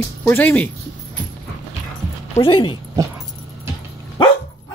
Where's Amy? Where's Amy?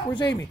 Where's Amy?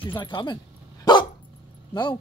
She's not coming. No.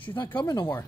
She's not coming no more.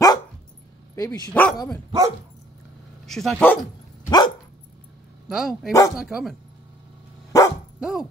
Baby, she's not coming. She's not coming. No, Amy's not coming. No. No.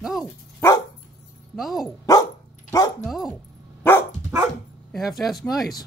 No. No. You have to ask nice.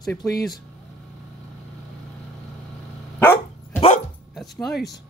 Say please. That's, nice.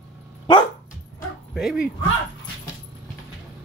Baby.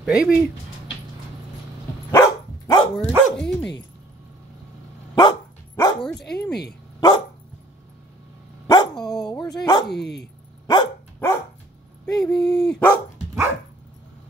Baby. Where's Amy? Where's Amy? Oh, where's Amy? Baby.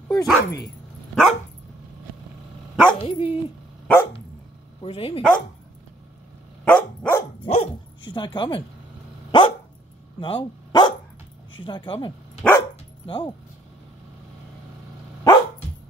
Where's Amy? Baby. Where's Amy? She's not coming. No. She's not coming. No.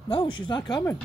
No, she's not coming.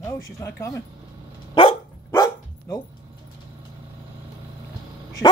No, she's not coming. Nope. She,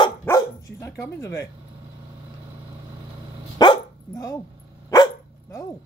she's not coming today. No. No.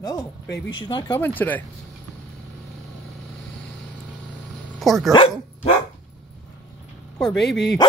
No, baby, she's not coming today. Poor girl. Poor baby.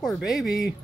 Poor baby.